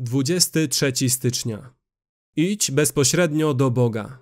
23 stycznia. Idź bezpośrednio do Boga.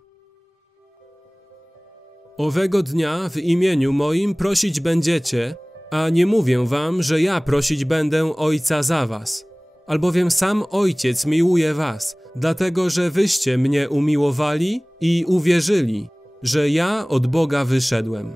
Owego dnia w imieniu moim prosić będziecie, a nie mówię wam, że ja prosić będę Ojca za was, albowiem sam Ojciec miłuje was, dlatego że wyście mnie umiłowali i uwierzyli, że ja od Boga wyszedłem.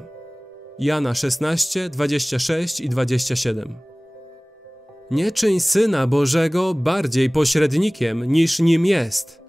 Jana 16, 26 i 27 nie czyń Syna Bożego bardziej pośrednikiem niż nim jest.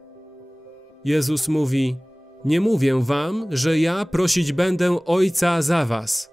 Jezus mówi: Nie mówię wam, że ja prosić będę Ojca za was.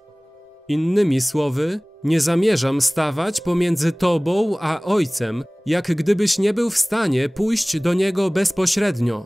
Innymi słowy, nie zamierzam stawać pomiędzy Tobą a Ojcem, jak gdybyś nie był w stanie pójść do Niego bezpośrednio.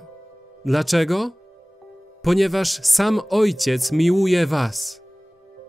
Dlaczego? Ponieważ sam Ojciec miłuje Was.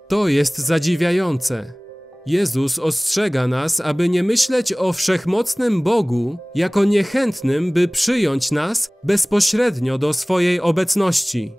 To jest zadziwiające. Jezus ostrzega nas, aby nie myśleć o wszechmocnym Bogu jako niechętnym, by przyjąć nas bezpośrednio do swojej obecności.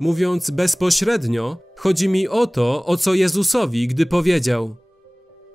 Mówiąc bezpośrednio, chodzi mi o to, o co Jezusowi, gdy powiedział: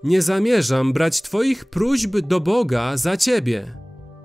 Nie zamierzam brać Twoich próśb do Boga za Ciebie.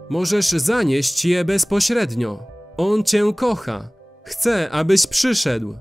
Możesz zanieść je bezpośrednio. On Cię kocha, chce, abyś przyszedł.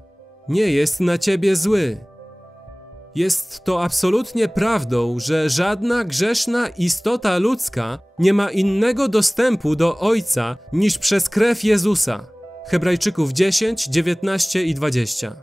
Nie jest na Ciebie zły jest to absolutnie prawdą, że żadna grzeszna istota ludzka nie ma innego dostępu do Ojca niż przez krew Jezusa. Hebrajczyków 10, 19 i 20.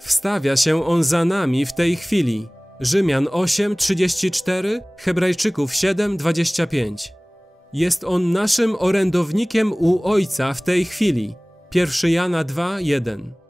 Wstawia się on za nami w tej chwili. Rzymian 8, 34, Hebrajczyków 7, 25. Jest on naszym orędownikiem u Ojca w tej chwili. 1 Jana 2, 1.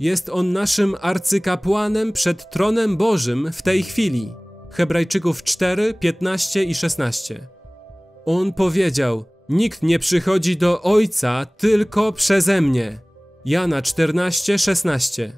Jest on naszym arcykapłanem przed tronem Bożym w tej chwili. Hebrajczyków 4, 15 i 16. On powiedział: Nikt nie przychodzi do Ojca tylko przeze mnie. Jana 14, 16.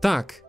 Tak,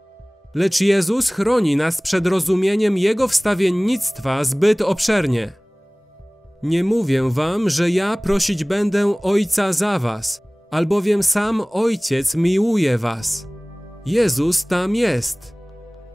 lecz Jezus chroni nas przed rozumieniem Jego wstawiennictwa zbyt obszernie. Nie mówię wam, że ja prosić będę Ojca za was, albowiem sam Ojciec miłuje was. Jezus tam jest.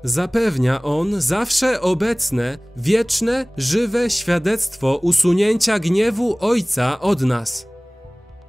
Zapewnia On zawsze obecne, wieczne, żywe świadectwo usunięcia gniewu Ojca od nas.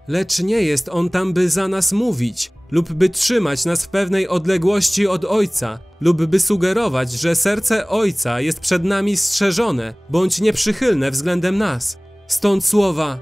Lecz nie jest On tam, by za nas mówić, lub by trzymać nas w pewnej odległości od Ojca, lub by sugerować, że serce Ojca jest przed nami strzeżone, bądź nieprzychylne względem nas. Stąd słowa,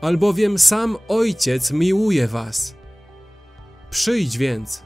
albowiem sam Ojciec miłuje was. Przyjdź więc.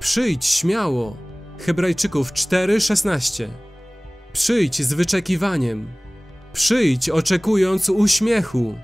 Przyjdź śmiało. Hebrajczyków 4:16. Przyjdź z wyczekiwaniem. Przyjdź oczekując uśmiechu.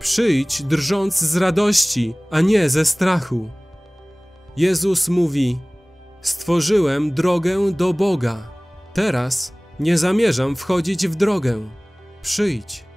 Przyjdź drżąc z radości, a nie ze strachu. Jezus mówi: Stworzyłem drogę do Boga. Teraz nie zamierzam wchodzić w drogę. Przyjdź.